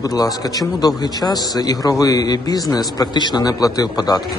Будь ласка, чому довгий час ігровий бізнес практично не платив податки?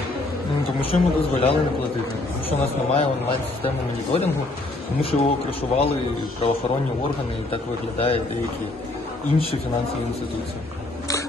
Ну, тому що йому дозволяли не платити. Тому що у нас немає онлайн-системи моніторингу, тому що його кришували правоохоронні органи і так виглядають деякі інші фінансові інституції.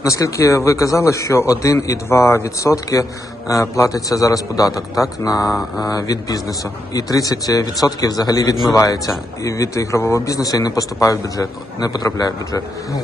Наскільки ви казали, що 1,2% е, платиться зараз податок, так на е, від бізнесу, і 30% взагалі відмивається і від ігрового бізнесу і не поступає в бюджет, не потрапляє в бюджет. Ну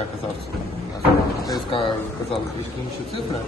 я казав. ТСК казали трішки інші цифри.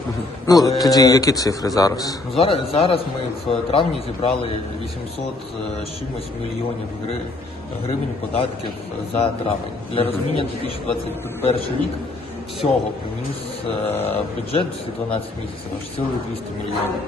Ну Але- тоді які цифри зараз? Ну, Зараз, зараз ми в травні зібрали 800 з чимось мільйонів гри- гривень податків за травень. Для розуміння 2021 рік всього приніс е, бюджет 12 місяців аж цілих 200 мільйонів.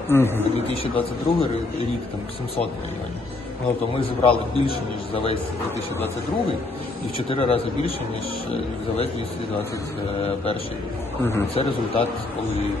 А 2022 рік там 700 мільйонів. Ну, то ми зібрали більше, ніж за весь 2022 і в 4 рази більше, ніж е, за весь 2021 рік. Це результат, коли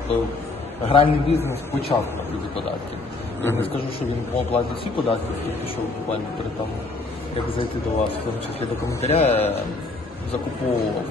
гральний бізнес почав платити податки. Я не скажу, що він платить всі податки, тільки що буквально перед тому, як зайти до вас, в тому числі до коментаря, закуповував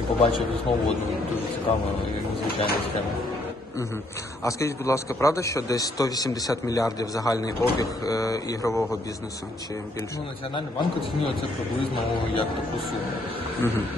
і побачив знову одну дуже цікаву і незвичайну схему. Угу. А скажіть, будь ласка, правда, що десь 180 мільярдів загальний обіг е, ігрового бізнесу чи більше? Ну, Національний банк оцінює це приблизно як таку суму.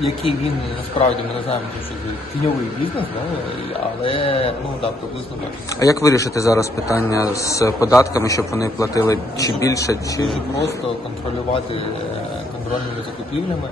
Який він насправді ми не знаємо, що це тіньовий бізнес, да? але ну так, приблизно так. А як вирішити зараз питання з податками, щоб вони платили чи більше, чи Дуже просто контролювати е, контрольними закупівлями,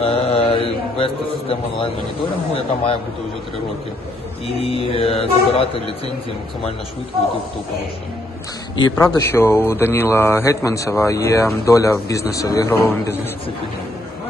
е, ввести систему онлайн-моніторингу, яка має бути вже три роки, і е, забирати ліцензії максимально швидко тих, хто порушує. і правда, що у Даніла Гетьманцева є доля в бізнесі, в ігровому бізнесі?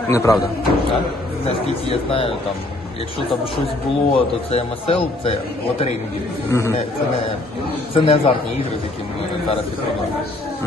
Це. Неправда. Так? Наскільки я знаю, там, якщо там щось було, то це МСЛ, це лотерейний бізнес. Не- Це не це не азартні ігри, з якими ми зараз відповідаємо.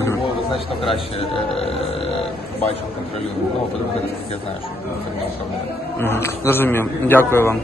Його значно краще е, бачимо, контролюємо. Ну, наскільки я знаю, що це не управляє. Зрозумію. Зрозумів. Дякую вам.